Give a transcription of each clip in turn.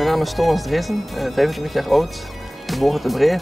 Mijn naam is Thomas Dreesen, 25 jaar oud, geboren te Bree.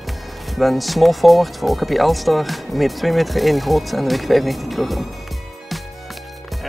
Ik ben small forward voor OKP Elstar, meter 2 meter 1 groot en weeg 95 kilogram.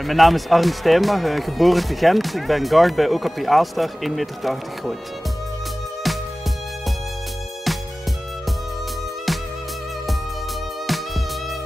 Mijn naam is Arne Stijnbach, geboren te Gent. Ik ben guard bij OKP Aalstar, 1,80 meter groot.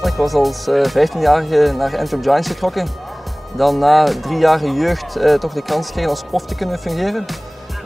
Ik was als 15-jarige naar Antwerp Giants getrokken. Dan na drie jaar jeugd eh, toch de kans gekregen als prof te kunnen fungeren.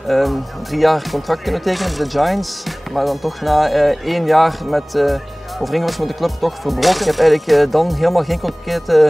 Um, drie jaar contract kunnen tekenen bij de Giants, maar dan toch na uh, één jaar met uh, overeenkomst met de club toch verbroken. Ik heb eigenlijk uh, dan helemaal geen concrete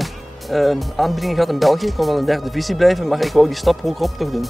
aanbiedingen gehad in België. Ik kon wel in de derde divisie blijven, maar ik wou die stap hogerop toch doen.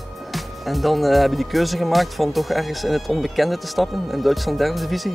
En dan heb ik die keuze gemaakt van toch ergens in het onbekende te stappen, in Duitsland derde divisie.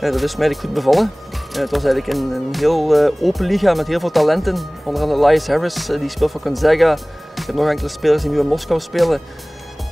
dat is mij goed bevallen. het was eigenlijk een, een heel open liga met heel veel talenten. Onder andere Elias Harris, die speelt voor Gonzaga. Ik heb nog enkele spelers die nu in Moskou spelen.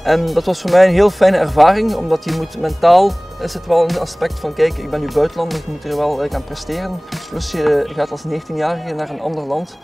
En dat was voor mij een heel fijne ervaring, omdat je moet mentaal is het wel een aspect van kijk, ik ben nu buitenlander, ik moet er wel gaan presteren. Plus je gaat als 19-jarige naar een ander land.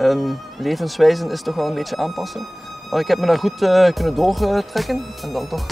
Um, levenswijzen is toch wel een beetje aanpassen. Maar ik heb me daar goed uh, kunnen doortrekken en dan toch,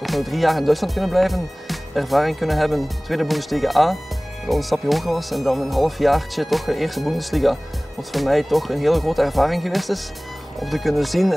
toch nog drie jaar in Duitsland kunnen blijven. Ervaring kunnen hebben, tweede Bundesliga A, dat al een stapje hoger was. En dan een half jaartje toch uh, eerste Bundesliga, wat voor mij toch een hele grote ervaring geweest is. Om te kunnen zien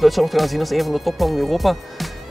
Duitsland te gaan zien als een van de toplanden in Europa.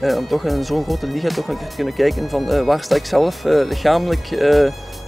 Uh, om toch in zo'n grote liga toch een keer te kunnen kijken van uh, waar sta ik zelf uh, lichamelijk,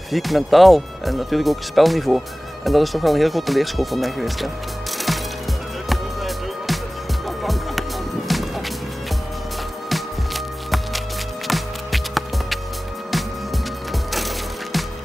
fysiek, mentaal en natuurlijk ook spelniveau. En dat is toch wel een heel grote leerschool voor mij geweest. Hè.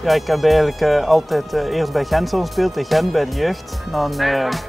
Ja, ik heb eigenlijk altijd eerst bij Gent gespeeld, in Gent bij de jeugd. Dan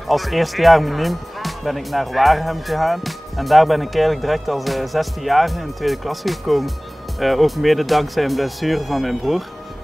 als eerste jaar minimum ben ik naar Waregem gegaan. En daar ben ik eigenlijk direct als 16-jarige in de tweede klasse gekomen. ook mede dankzij een blessure van mijn broer.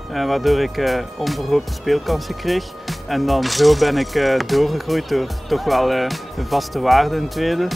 waardoor ik onverhoopte speelkansen kreeg. En dan zo ben ik doorgegroeid door toch wel een vaste waarde in tweede.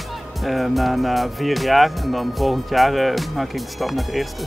Na, na, vier jaar en dan volgend jaar maak ik de stap naar eerste.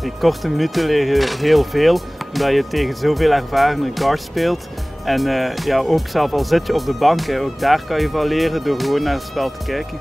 Die korte minuten leren heel veel, omdat je tegen zoveel ervaren guards speelt. En uh, ja, ook zelf al zit je op de bank, hè, ook daar kan je van leren door gewoon naar het spel te kijken.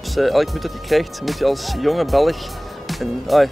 Dus uh, elk minuut dat je krijgt, moet je als jonge Belg, en ah,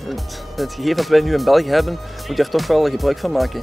het, gegeven dat wij nu in België hebben, moet je er toch wel gebruik van maken.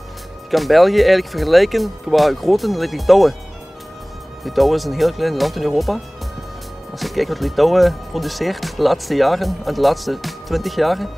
Je kan België eigenlijk vergelijken qua grootte met Litouwen. Litouwen is een heel klein land in Europa. Als je kijkt wat Litouwen produceert de laatste jaren, de laatste 20 jaren,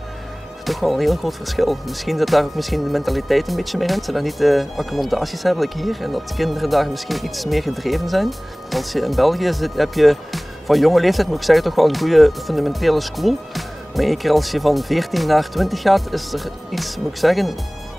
toch wel een heel groot verschil. Misschien zit daar ook misschien de mentaliteit een beetje meer in. Dat ze daar niet de accommodaties hebben, hier. En dat kinderen daar misschien iets meer gedreven zijn. Als je in België zit, heb je van jonge leeftijd, moet ik zeggen, toch wel een goede fundamentele school. Maar één keer als je van 14 naar 20 gaat, is er iets, moet ik zeggen,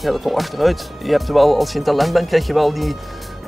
ja, dat wel achteruit. Je hebt wel, als je een talent bent, krijg je wel die,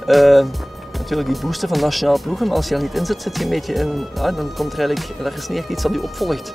uh, natuurlijk die boosten van nationale ploegen. Maar als je er niet in zit, zit je een beetje in, ja, dan komt er eigenlijk, er is niet echt iets dat je opvolgt.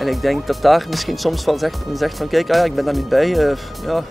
En ik denk dat daar misschien soms wel zegt, zegt van kijk, ah ja, ik ben daar niet bij. Uh, ja,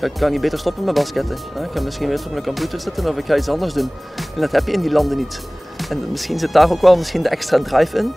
ik kan niet beter stoppen met basketten. Ik kan misschien weer op mijn computer zitten of ik ga iets anders doen. En dat heb je in die landen niet. En misschien zit daar ook wel misschien de extra drive in.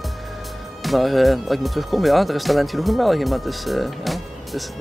Maar uh, ik moet terugkomen, ja, er is talent genoeg in België. Maar het is, uh, ja,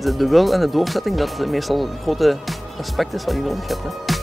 de, de, wil en de doorzetting dat meestal een grote aspect is wat je nodig hebt.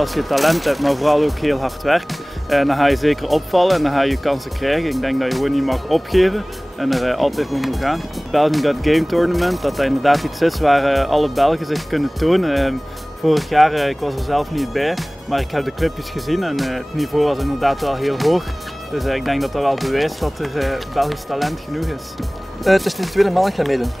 Als je talent hebt, maar vooral ook heel hard werkt, eh, dan ga je zeker opvallen en dan ga je kansen krijgen. Ik denk dat je gewoon niet mag opgeven en er eh, altijd voor moet gaan. Het Belgian Got Game Tournament, dat dat inderdaad iets is waar eh, alle Belgen zich kunnen tonen. Ehm, vorig jaar, ik was er zelf niet bij, maar ik heb de clubjes gezien en het niveau was inderdaad wel heel hoog. Dus ik denk dat dat wel bewijst dat er Belgisch talent genoeg is. Uh, het is de tweede maal dat ik ga meedoen. Ik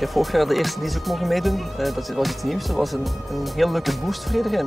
heb vorig jaar de eerste die ook mogen meedoen. Uh, dat was iets nieuws. Dat was een, een heel leuke boost voor iedereen.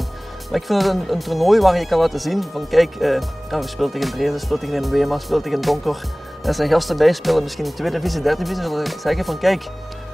Maar ik vind het een, een toernooi waar je kan laten zien van kijk, uh, ja, we spelen tegen we spelen tegen we spelen tegen Donker. Er zijn gasten bij spelen, misschien in de tweede divisie, derde divisie, zullen zeggen van kijk,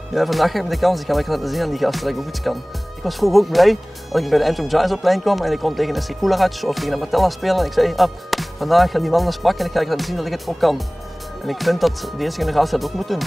ja, vandaag heb ik de kans, ik ga laten zien aan die gasten dat ik ook iets kan. Ik was vroeger ook blij als ik bij de Antwerp Giants op lijn kwam en ik kon tegen een Kularac of tegen een Matella spelen. En ik zei, ah, vandaag ga die mannen pakken en ik ga laten zien dat ik het ook kan. En ik vind dat deze generatie dat ook moet doen.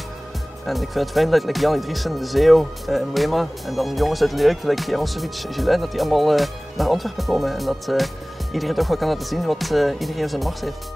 En ik vind het fijn dat like, Jannie Driesen, De Zeeuw, uh, Wema en dan jongens uit Leuk, like Jarosevic, Gillet, dat die allemaal eh, naar Antwerpen komen. En dat eh, iedereen toch wel kan laten zien wat eh, iedereen zijn macht heeft.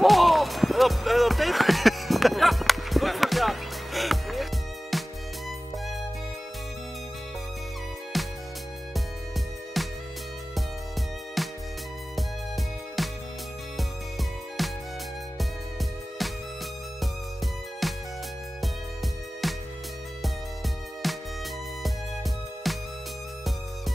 Oh, op, help, op,